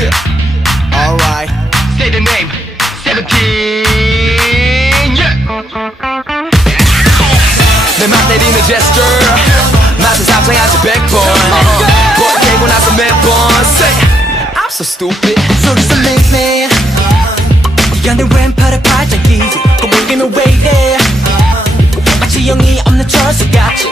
Yeah. Alright. Say the name. Seventeen. Yeah. 내맘 때리는 제스처 맛은 상상하지 100번 볼 깨고 나서 매번 Say I'm so stupid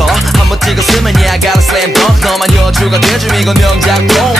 거. 한번 찍었으면 yeah I got a slam dunk. 너만 여주가 돼줌 이건 명작품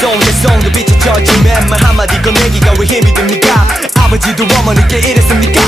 송대송도 비춰져진 맨말 한마디 꺼내기가 왜 힘이 듭니까? 아버지도 어머니께 이랬습니까?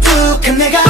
뚝뚝한 내가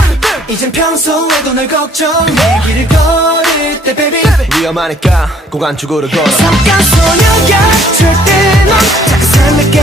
이젠 평소에도 널 걱정해 길을 걸을 때 baby. 위험하니까 고관축으로 걸어. 잠깐 소녀야 절대 넌 작은 내게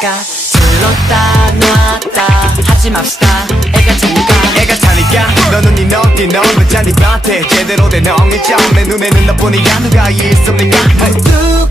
바라보니까 들었다 놨다. 하지 맙시다. 애가 차니까. 애가 타니까. 너는 네 너띠 너는 잔디 밭에 제대로 된 엉이죠 내 눈에는 너뿐이야 누가 있습니까?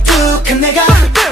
뚝뚝한 내가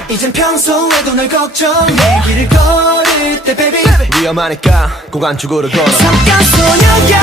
이젠 평소에도 널 걱정해 길을 걸을 때 baby. 위험하니까 고관축으로 걸어. 잠깐 소녀야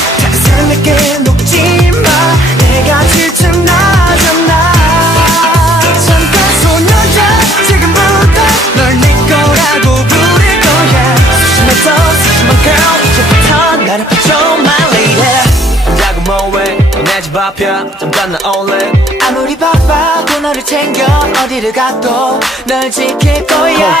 내 집 앞이야. 잠깐 나 올래. 아무리 바빠도 너를 챙겨 어디를 가도 널 지킬 거야.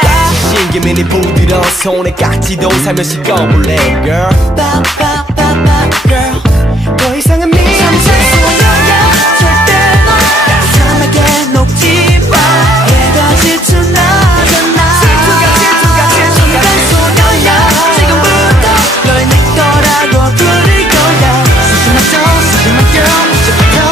신기민이 부드러운 손에 깍지도 살며시 꺼볼래 girl